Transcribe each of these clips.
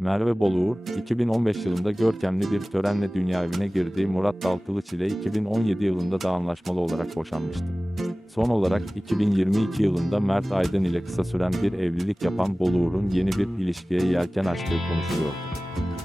Merve Boluğur, 2015 yılında görkemli bir törenle dünya evine girdiği Murat Dalkılıç ile 2017 yılında da anlaşmalı olarak boşanmıştı. Son olarak 2022 yılında Mert Aydın ile kısa süren bir evlilik yapan Boluğur'un yeni bir ilişkiye yelken açtığı konuşuluyordu.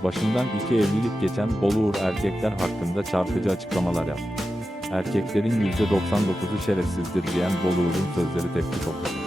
Başından iki evlilik geçen Boluğur erkekler hakkında çarpıcı açıklamalar yaptı. Erkeklerin %99'u şerefsizdir diyen Boluğur'un sözleri tepki topladı.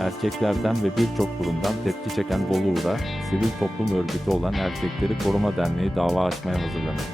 Erkeklerden ve birçok kurumdan tepki çeken Boluğur'a, sivil toplum örgütü olan Erkekleri Koruma Derneği dava açmaya hazırlanıyor.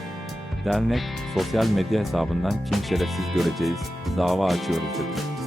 Dernek, sosyal medya hesabından kim şerefsiz göreceğiz, dava açıyoruz dedi.